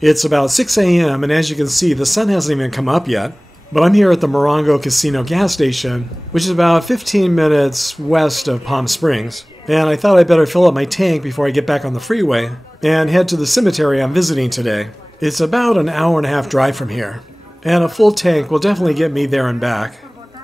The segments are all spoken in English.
It's about 6 a.m., and as you can see, the sun hasn't even come up yet. But I'm here at the Morongo Casino gas station, which is about 15 minutes west of Palm Springs. And I thought I'd better fill up my tank before I get back on the freeway and head to the cemetery I'm visiting today. It's about an hour and a half drive from here, and a full tank will definitely get me there and back.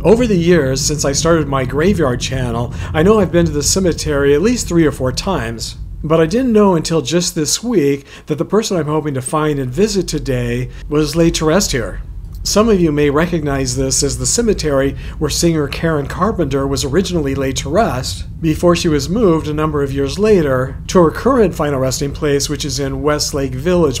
Over the years, since I started my graveyard channel, I know I've been to the cemetery at least three or four times. But I didn't know until just this week that the person I'm hoping to find and visit today was laid to rest here. Some of you may recognize this as the cemetery where singer Karen Carpenter was originally laid to rest before she was moved a number of years later to her current final resting place, which is in Westlake Village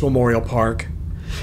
Memorial Park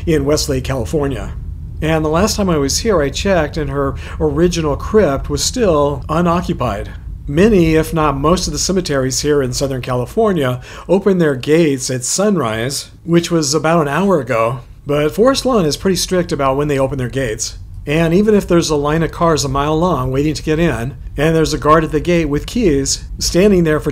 in Westlake, California. And the last time I was here, I checked, and her original crypt was still unoccupied. Many, if not most, of the cemeteries here in Southern California open their gates at sunrise, which was about an hour ago, but Forest Lawn is pretty strict about when they open their gates. And even if there's a line of cars a mile long waiting to get in, and there's a guard at the gate with keys standing there for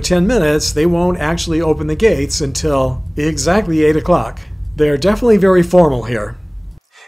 10 minutes, they won't actually open the gates until exactly 8 o'clock. They're definitely very formal here.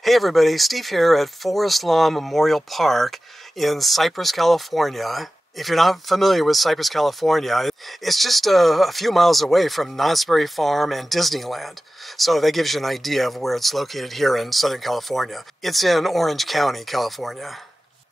Hey everybody, Steve here at Forest Lawn Memorial Park in Cypress, California. If you're not familiar with Cypress, California, it's just a, a few miles away from Knott's Berry Farm and Disneyland. So that gives you an idea of where it's located here in Southern California. It's in Orange County, California.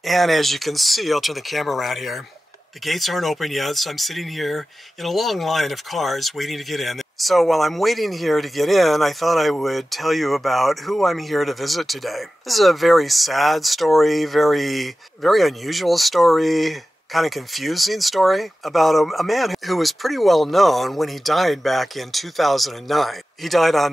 And as you can see, I'll turn the camera around here. The gates aren't open yet, so I'm sitting here in a long line of cars waiting to get in. So while I'm waiting here to get in, I thought I would tell you about who I'm here to visit today. This is a very sad story, very, very unusual story kind of confusing story about a, a, man who was pretty well known when he died back in 2009. He died on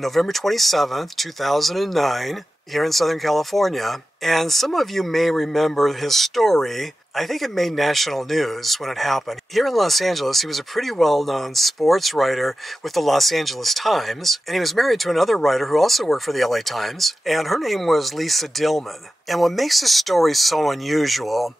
November 27th, 2009, here in Southern California. And some of you may remember his story. I think it made national news when it happened. Here in Los Angeles, he was a pretty well known sports writer with the Los Angeles Times, and he was married to another writer who also worked for the LA Times, and her name was Lisa Dillman. And what makes this story so unusual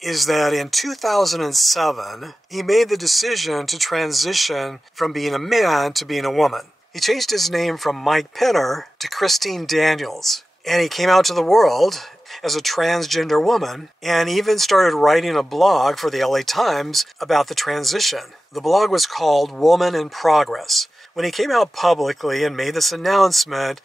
is that in 2007, he made the decision to transition from being a man to being a woman. He changed his name from Mike Penner to Christine Daniels, and he came out to the world as a transgender woman and even started writing a blog for the LA Times about the transition. The blog was called Woman in Progress. When he came out publicly and made this announcement,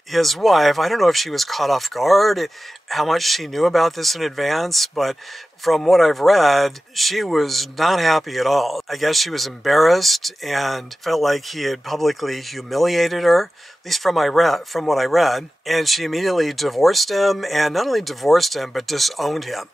his wife, I don't know if she was caught off guard, how much she knew about this in advance, but from what I've read, she was not happy at all. I guess she was embarrassed and felt like he had publicly humiliated her, at least from, I read, from what I read. And she immediately divorced him, and not only divorced him, but disowned him.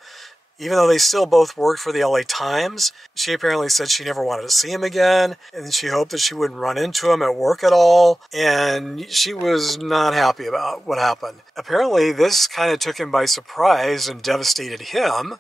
Even though they still both worked for the LA Times, she apparently said she never wanted to see him again, and she hoped that she wouldn't run into him at work at all, and she was not happy about what happened. Apparently, this kind of took him by surprise and devastated him,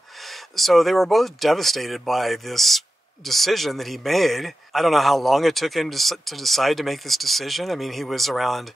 so they were both devastated by this decision that he made. I don't know how long it took him to, to decide to make this decision. I mean, he was around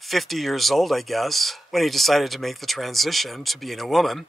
50 years old, I guess, when he decided to make the transition to being a woman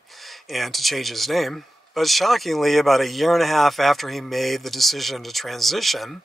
and to change his name. But shockingly, about a year and a half after he made the decision to transition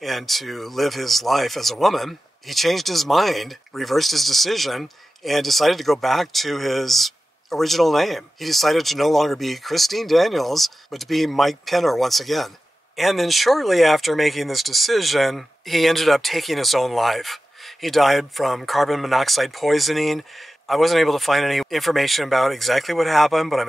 and to live his life as a woman, he changed his mind, reversed his decision, and decided to go back to his original name. He decided to no longer be Christine Daniels, but to be Mike Penner once again. And then shortly after making this decision, he ended up taking his own life. He died from carbon monoxide poisoning I wasn't able to find any information about exactly what happened, but I'm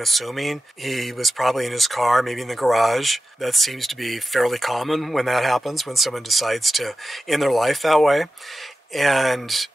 assuming he was probably in his car, maybe in the garage. That seems to be fairly common when that happens, when someone decides to end their life that way. And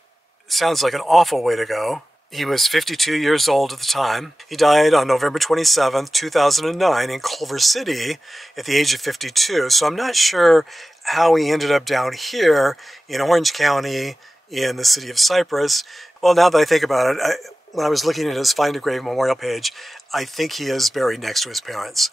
sounds like an awful way to go. He was 52 years old at the time. He died on November 27th, 2009 in Culver City at the age of 52. So I'm not sure how he ended up down here in Orange County in the city of Cypress well, now that I think about it, I, when I was looking at his Find a Grave memorial page, I think he is buried next to his parents.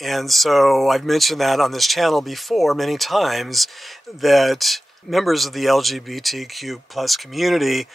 And so I've mentioned that on this channel before many times that members of the LGBTQ plus community,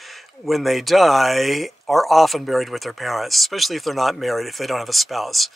when they die, are often buried with their parents, especially if they're not married, if they don't have a spouse.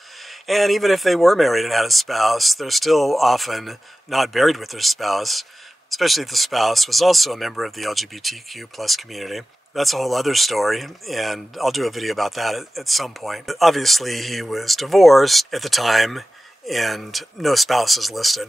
And even if they were married and had a spouse, they're still often not buried with their spouse, especially if the spouse was also a member of the LGBTQ plus community. That's a whole other story, and I'll do a video about that at, at some point. But Obviously, he was divorced at the time, and no spouse is listed.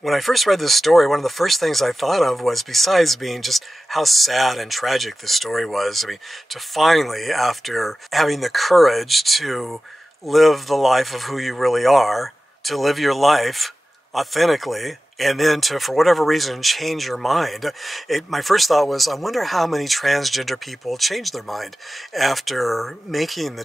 When I first read this story, one of the first things I thought of was, besides being just how sad and tragic this story was, I mean, to finally, after having the courage to live the life of who you really are, to live your life authentically, and then to, for whatever reason, change your mind. It, my first thought was, I wonder how many transgender people change their mind after making the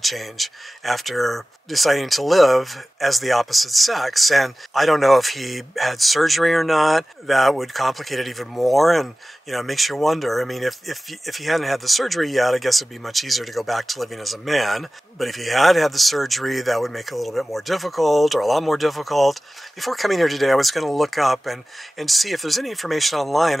change, after deciding to live as the opposite sex. And I don't know if he had surgery or not. That would complicate it even more and, you know, it makes you wonder. I mean, if, if, if he hadn't had the surgery yet, I guess it'd be much easier to go back to living as a man. But if he had had the surgery, that would make it a little bit more difficult or a lot more difficult. Before coming here today, I was going to look up and, and see if there's any information online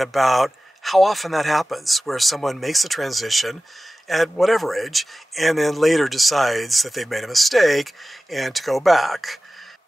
about how often that happens, where someone makes the transition at whatever age, and then later decides that they've made a mistake and to go back.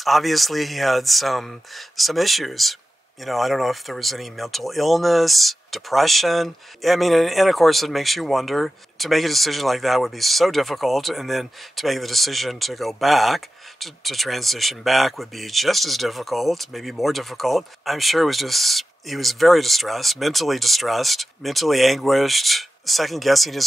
Obviously, he had some some issues. You know, I don't know if there was any mental illness, depression. I mean, and, of course, it makes you wonder. To make a decision like that would be so difficult, and then to make the decision to go back, to, to transition back, would be just as difficult, maybe more difficult. I'm sure it was just, he was very distressed, mentally distressed, mentally anguished, second guessing his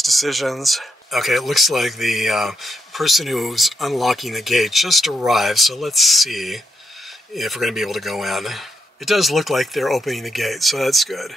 decisions. Okay, it looks like the uh, person who's unlocking the gate just arrived, so let's see if we're going to be able to go in. It does look like they're opening the gate, so that's good.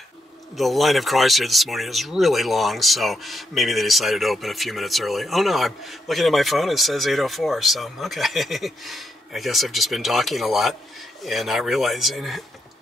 The line of cars here this morning is really long, so maybe they decided to open a few minutes early. Oh no, I'm looking at my phone, it says 8.04, so okay. I guess I've just been talking a lot and not realizing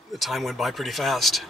the time went by pretty fast.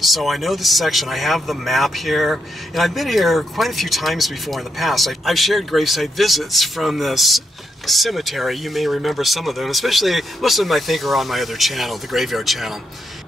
So I know this section, I have the map here, and I've been here quite a few times before in the past. I, have shared gravesite visits from this cemetery. You may remember some of them, especially most of them I think are on my other channel, the Graveyard channel.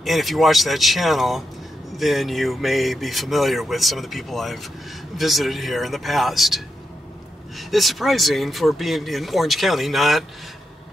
And if you watch that channel, then you may be familiar with some of the people I've visited here in the past. It's surprising for being in Orange County, not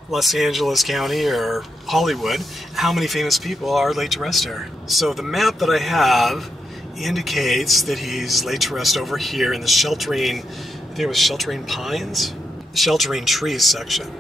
Los Angeles County or Hollywood, how many famous people are laid to rest here. So the map that I have indicates that he's laid to rest over here in the sheltering, I think it was sheltering pines, sheltering trees section.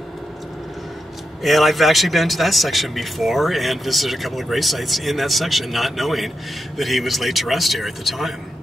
And I've actually been to that section before and visited a couple of grave sites in that section, not knowing that he was laid to rest here at the time.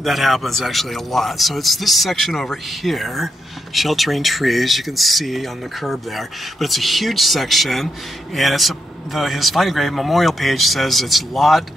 That happens actually a lot. So it's this section over here sheltering trees you can see on the curb there. But it's a huge section, and it's a, the his Find a Grave memorial page says it's lot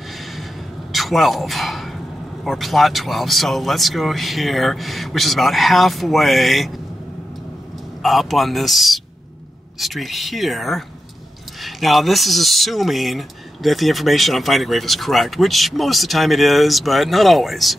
12 or plot 12. So let's go here, which is about halfway up on this street here. Now, this is assuming that the information on Find a Grave is correct, which most of the time it is, but not always.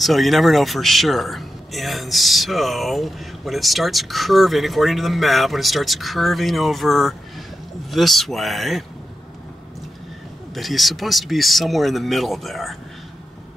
So you never know for sure. And so when it starts curving, according to the map, when it starts curving over this way, that he's supposed to be somewhere in the middle there.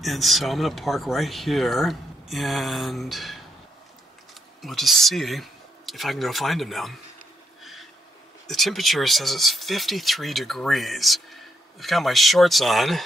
And so I'm going to park right here and we'll just see if I can go find him now. The temperature says it's 53 degrees. I've got my shorts on.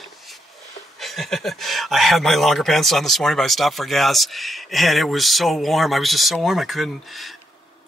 I had my longer pants on this morning, but I stopped for gas, and it was so warm. I was just so warm I couldn't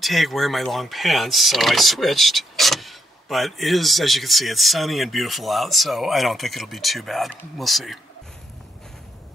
take wearing my long pants, so I switched. But it is, as you can see, it's sunny and beautiful out, so I don't think it'll be too bad. We'll see.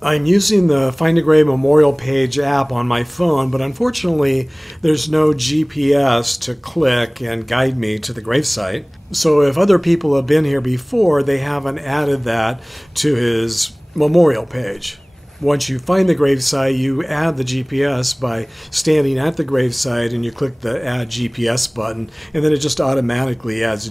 I'm using the Find a Grave Memorial Page app on my phone, but unfortunately, there's no GPS to click and guide me to the gravesite. So if other people have been here before, they haven't added that to his memorial page. Once you find the gravesite, you add the GPS by standing at the gravesite and you click the Add GPS button, and then it just automatically adds a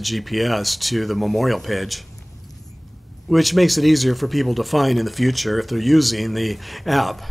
GPS to the memorial page which makes it easier for people to find in the future if they're using the app.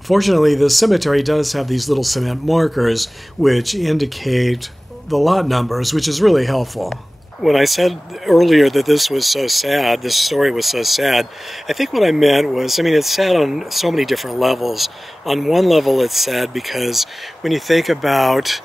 Fortunately, the cemetery does have these little cement markers which indicate the lot numbers, which is really helpful. When I said earlier that this was so sad, this story was so sad, I think what I meant was, I mean, it's sad on so many different levels. On one level, it's sad because when you think about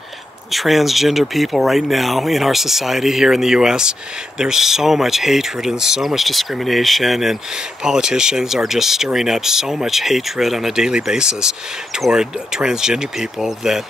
transgender people right now in our society here in the US. There's so much hatred and so much discrimination, and politicians are just stirring up so much hatred on a daily basis toward transgender people that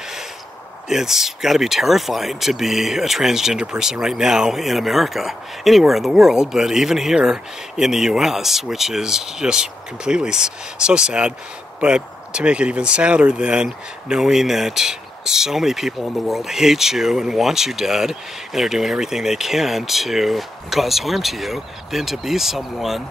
it's got to be terrifying to be a transgender person right now in America, anywhere in the world, but even here in the US, which is just completely so sad. But to make it even sadder, then knowing that so many people in the world hate you and want you dead and are doing everything they can to cause harm to you, then to be someone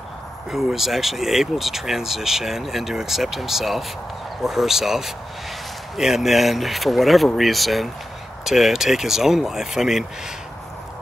who is actually able to transition and to accept himself or herself and then for whatever reason to take his own life. I mean,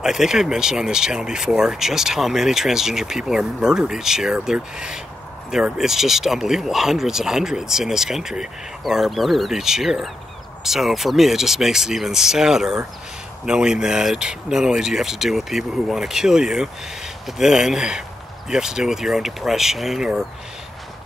I think I've mentioned on this channel before just how many transgender people are murdered each year. They're, they're, it's just unbelievable. Hundreds and hundreds in this country are murdered each year. So for me, it just makes it even sadder knowing that not only do you have to deal with people who want to kill you, but then you have to deal with your own depression or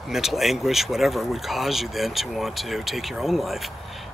mental anguish, whatever would cause you then to want to take your own life.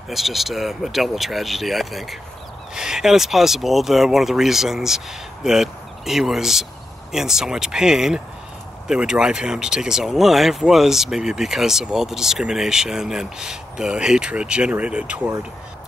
That's just a, a double tragedy, I think. And it's possible that one of the reasons that he was in so much pain that would drive him to take his own life was maybe because of all the discrimination and the hatred generated toward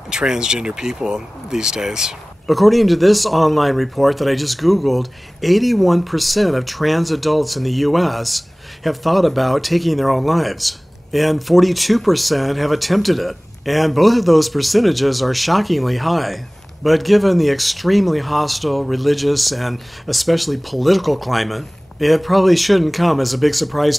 transgender people these days. According to this online report that I just Googled, 81% of trans adults in the US have thought about taking their own lives, and 42% have attempted it. And both of those percentages are shockingly high. But given the extremely hostile religious and especially political climate, it probably shouldn't come as a big surprise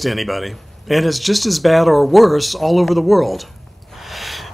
to anybody. And it's just as bad or worse all over the world.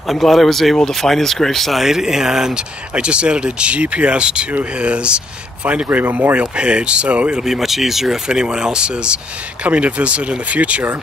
I'm glad I was able to find his gravesite, and I just added a GPS to his Find a Grave Memorial page, so it'll be much easier if anyone else is coming to visit in the future.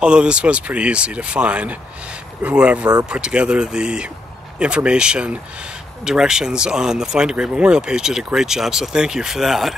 Although this was pretty easy to find whoever put together the information directions on the Find a Grave Memorial page did a great job, so thank you for that.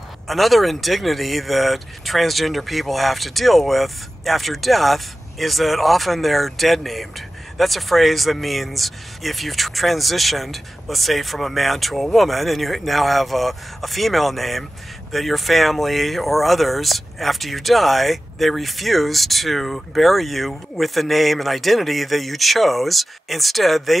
Another indignity that transgender people have to deal with after death is that often they're dead named. That's a phrase that means if you've transitioned, let's say from a man to a woman, and you now have a, a female name, that your family or others, after you die, they refuse to bury you with the name and identity that you chose. Instead, they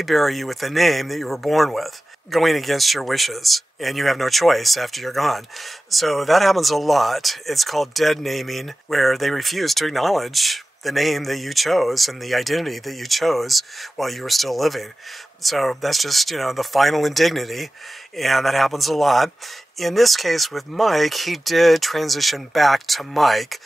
bury you with the name that you were born with, going against your wishes. And you have no choice after you're gone. So that happens a lot. It's called dead naming, where they refuse to acknowledge the name that you chose and the identity that you chose while you were still living. So that's just, you know, the final indignity, and that happens a lot. In this case with Mike, he did transition back to Mike.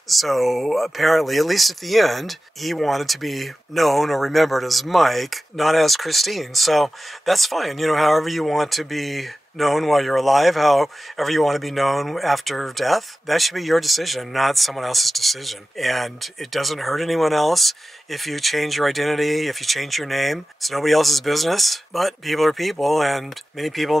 So apparently, at least at the end, he wanted to be known or remembered as Mike, not as Christine. So that's fine. You know, however you want to be known while you're alive, however you want to be known after death, that should be your decision, not someone else's decision. And it doesn't hurt anyone else if you change your identity, if you change your name. It's nobody else's business, but people are people, and many people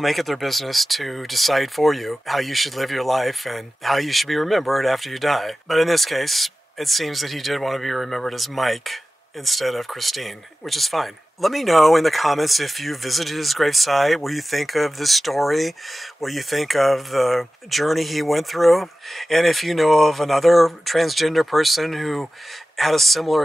make it their business to decide for you how you should live your life and how you should be remembered after you die. But in this case, it seems that he did want to be remembered as Mike instead of Christine, which is fine. Let me know in the comments if you visited his gravesite, what you think of this story, what you think of the journey he went through, and if you know of another transgender person who had a similar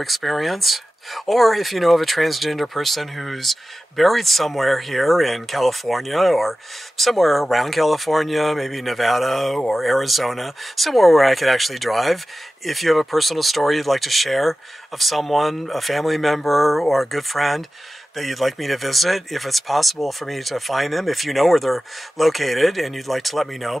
experience. Or if you know of a transgender person who's buried somewhere here in California or somewhere around California, maybe Nevada or Arizona, somewhere where I could actually drive. If you have a personal story you'd like to share of someone, a family member or a good friend that you'd like me to visit, if it's possible for me to find them, if you know where they're located and you'd like to let me know,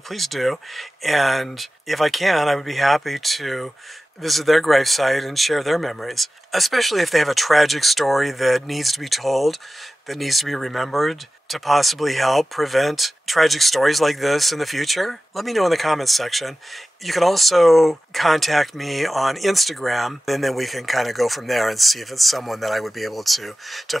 please do. And if I can, I would be happy to visit their gravesite and share their memories, especially if they have a tragic story that needs to be told, that needs to be remembered to possibly help prevent tragic stories like this in the future? Let me know in the comments section. You can also contact me on Instagram, and then we can kind of go from there and see if it's someone that I would be able to, to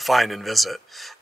find and visit.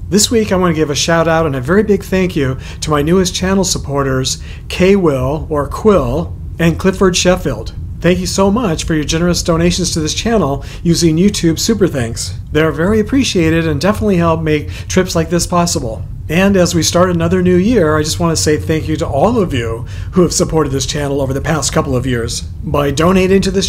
This week, I want to give a shout out and a very big thank you to my newest channel supporters, K Will or Quill and Clifford Sheffield. Thank you so much for your generous donations to this channel using YouTube Super Thanks. They're very appreciated and definitely help make trips like this possible. And as we start another new year, I just want to say thank you to all of you who have supported this channel over the past couple of years. By donating to this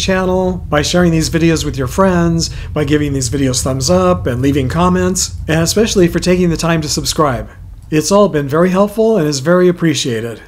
channel, by sharing these videos with your friends, by giving these videos thumbs up and leaving comments, and especially for taking the time to subscribe. It's all been very helpful and is very appreciated.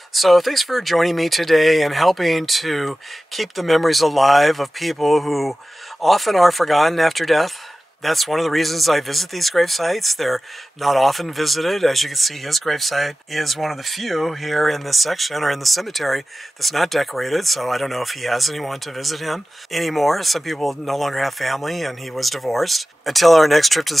So, thanks for joining me today and helping to keep the memories alive of people who often are forgotten after death. That's one of the reasons I visit these grave sites. They're not often visited. As you can see, his gravesite is one of the few here in this section or in the cemetery that's not decorated, so I don't know if he has anyone to visit him anymore. Some people no longer have family and he was divorced. Until our next trip to the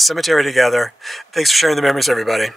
cemetery together, thanks for sharing the memories, everybody.